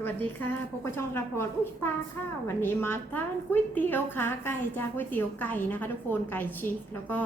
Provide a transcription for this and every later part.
สวัสดีค่ะพบกับช่องระพรอุ้ยปลาค่ะ วันนี้มาทานก๋วยเตี๋ยวขาไก่จ้าก๋วยเตี๋ยวไก่นะคะ ทุกคนไก่ชีกแล้วก็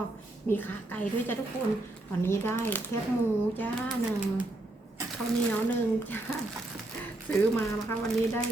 มีขาไก่ด้วยจ้าทุกคนวันนี้ได้แคบหมูจ้าหนึ่งข้าวเหนียวหนึ่งจ้าซื้อมานะคะวันนี้ได้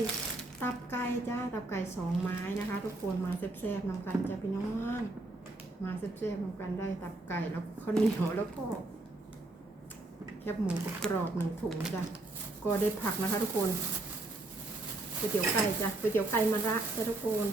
ตับไก่จ้าตับไก่สองไม้นะคะ ทุกคนมาแซ่บๆนำกันจ้าพี่น้องมาแซ่บๆนำกันได้ตับไก่แล้วข้าวเหนียวแล้วก็แคบหมูกรอบหนึ่งถุงจ้ะก็ได้ผักนะคะทุกคน ก๋วยเตี๋ยวไก่จ้ะก๋วยเตี๋ยวไก่มะระจ้ะทุกคน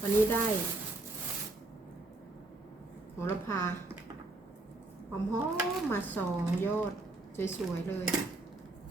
วันนี้ได้โหระพาหอมหอมมาสองยอดสวยๆเลย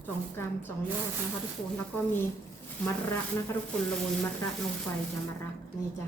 สองกรัมสองยอดนะคะทุกคนแล้วก็มีมะระนะคะทุกคนโรยมะระลงไปจ้ะมะระนี่จ้ะ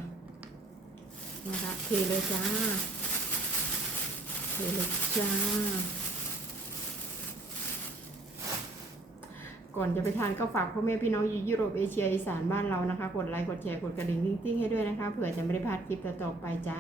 มะระเทเลยจ้าเทเลยจ้า ก่อนจะไปทานก็ฝากพ่อแม่พี่น้องยุโรปเอเชียอีสานบ้านเรานะคะ กดไลค์กดแชร์กดกระดิ่งติ้งให้ด้วยนะคะ เผื่อจะไม่ได้พลาดคลิปต่อไปจ้า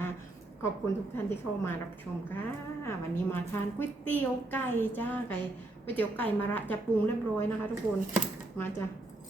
ขอบคุณทุกท่านที่เข้ามารับชมค่ะ วันนี้มาทานก๋วยเตี๋ยวไก่จ้าไก่ก๋วยเตี๋ยวไก่มาระจะปรุงเรียบร้อยนะคะ ทุกคนมาจ้ะ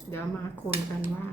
เดี๋ยวมาคนกันว่า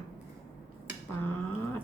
ปาด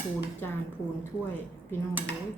พูนจานพูนถ้วย พี่น้องเลย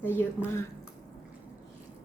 ได้เยอะมาก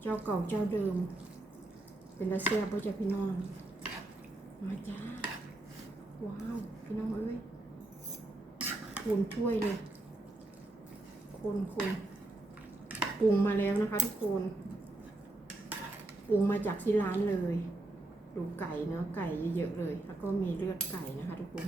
เจ้าเก่าเจ้าเดิม เป็นตาแซ่บพ่อจ้าพี่น้อง มาจ้า ว้าว พี่น้องเอ้ยคูณช่วยเลยคนคนปรุงมาแล้วนะคะ ทุกคนปรุงมาจากที่ร้านเลย ดูไก่เนื้อไก่เยอะๆเลย แล้วก็มีเลือดไก่นะคะ ทุกคน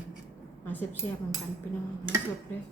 มาแซ่บๆเหมือนกันพี่น้องมาสดด้วย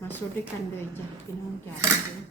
มาสดด้วยกันเลยจ้ะพี่น้องจ๋าเลย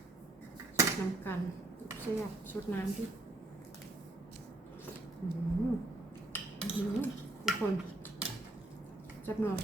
สดน้ำกันแซ่บสดน้ำพี่ ทุกคนจับหน่อย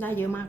ได้เยอะมาก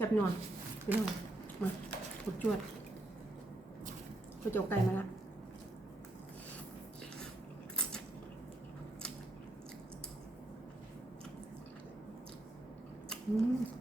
จับหน่อยพี่น้องมาปุดจวดก๋วยเตี๋ยวไก่มาละอืม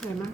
อร่อยมาก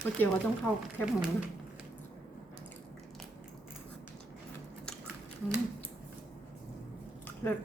ก๋วยเตี๋ยวก็ต้องเข้าแคบหมูนะเลิศ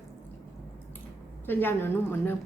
เส้นยาเหนียวนุ่มเหมือนเดิม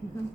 อือหือ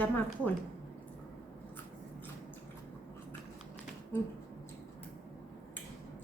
จะมาพ่นอืม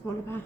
โหระพา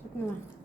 สักหน่อย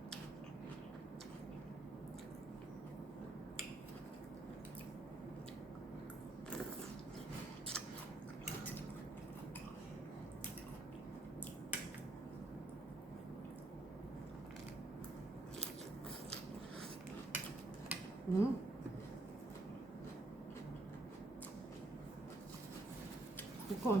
ทุกคน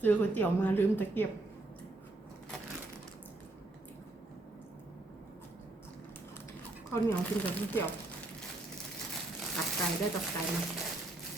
ซื้อก๋วยเตี๋ยวมาลืมตะเกียบข้าวเหนียวกินกับก๋วยเตี๋ยวตับไก่ได้ตับไก่มา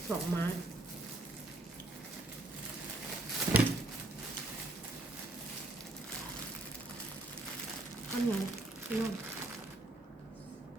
สองไม้ข้าวเหนียว พี่น้อง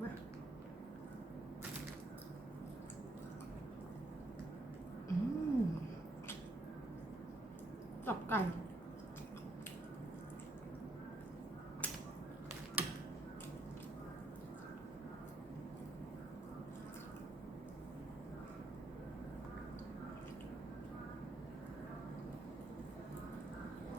มาอืมจับไก่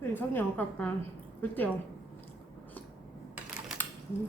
อ นข้าวเหนียวกับอ่าก๋วยเตี๋ยวอืม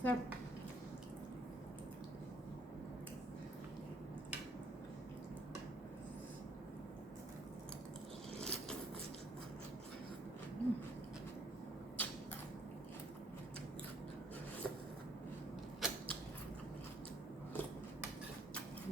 แซ่บ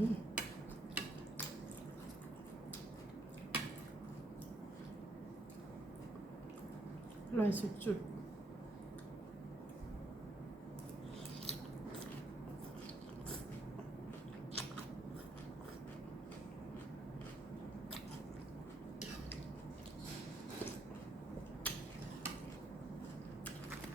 อ ร่อยสุดๆ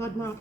รสมาก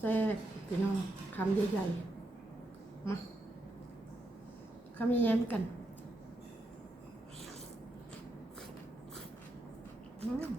แซ่บๆ พี่น้องคำใหญ่ๆมาคำแย้มๆกันอืม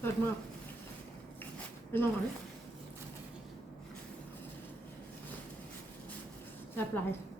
เลิศมากพี่น้องเอ๋ยแซ่บหลาย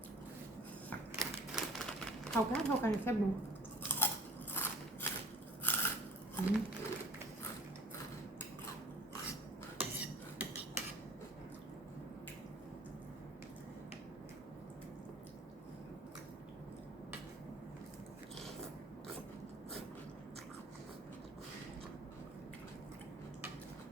เข้ากันเข้ากันแซ่บหนู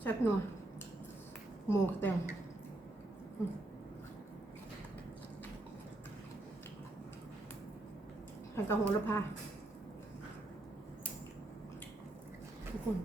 แซ่บนัวหมูกแตงอืมทานกระโหระพาทุกคน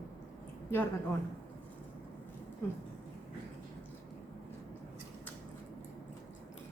ยอดอ่อนๆอืม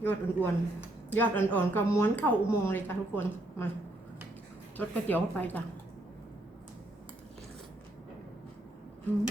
ยอดอ่อนๆยอดอ่อนๆก็ม้วนเข้าอุโมงค์เลยจ้ะทุกคนมาจดก๋วยเตี๋ยวเข้าไปจ้ะอืม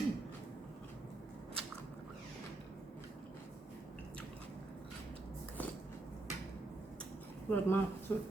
เลิศมากสุด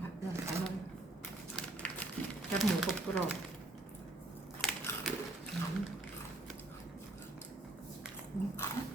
อร่อยอร่อยแคบหมูกรอบกรอบอืมอืม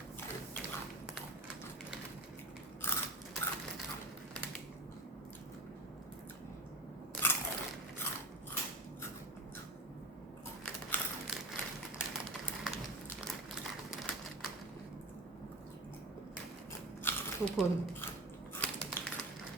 ทุกคน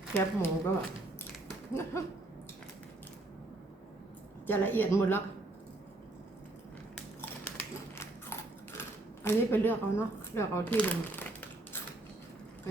แคบหมูก็จะละเอียดหมดแล้ว อันนี้ไปเลือกเอาเนาะ เลือกเอาที่มัน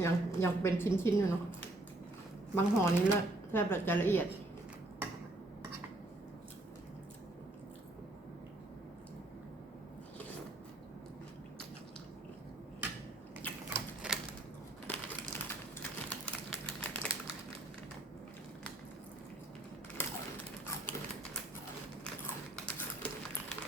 ยังยังเป็นชิ้นๆอยู่เนาะ บางห่อนี้ละแทบจะละเอียด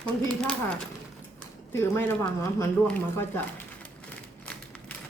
บางทีถ้าถือไม่ระวังเนาะมันร่วงมันก็จะ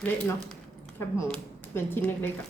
เละเนาะแคบหมูเป็นชิ้นเล็กๆอะ่ะ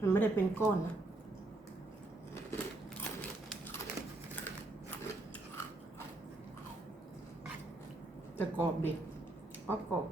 มันไม่ได้เป็นก้อนนะแต่กรอบดิกรอบกรอบ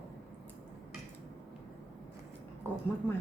กรอบมากมาย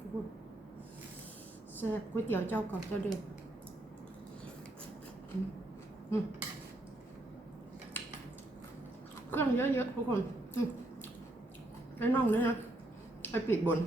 ทุกคนแซ่บก๋วยเตี๋ยวเจ้าเก่าเจ้าเดิมอืม เครื่องเยอะๆทุกคนไอ้น่องเนี่ยนะไอ้ปีกบน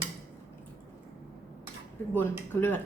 ปีกบนคือเลือด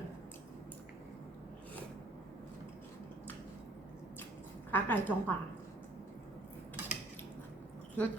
ขาไก่จองปากเลือด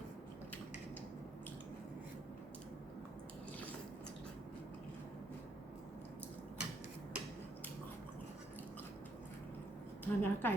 ทานไก่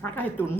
ขาไก่ตุ๋น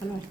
อร่อย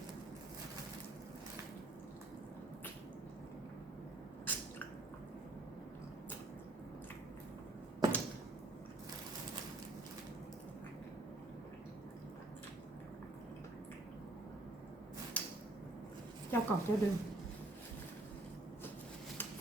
เจ้าเก่าเจ้าเดิม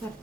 จัด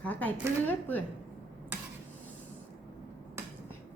ขาไก่เปื้อเปื่อย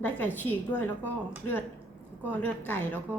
ได้ไก่ฉีกด้วยแล้วก็เลือดแล้วก็เลือดไก่แล้วก็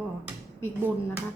ปีกบนนะคะ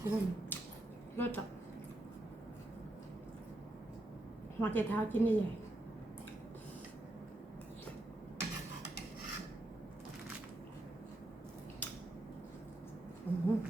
คุณเลือดจับหัวใจเท้าชิ้นใหญ่ๆอืม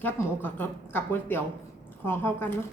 แคบหมูกับกับกับก๋วยเตี๋ยวหอเข้ากันเนาะ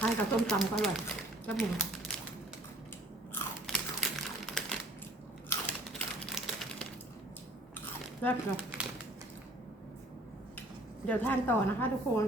ทานกับส้มตำก็อร่อยแคบหมูแซ่บเลยเดี๋ยวทานต่อนะคะทุกคน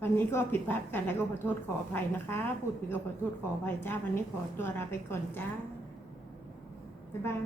วันนี้ก็ผิดพลาดกันแล้วก็ขอโทษขออภัยนะคะ พูดผิดก็ขอโทษขออภัยจ้า วันนี้ขอตัวลาไปก่อนจ้า บ๊ายบาย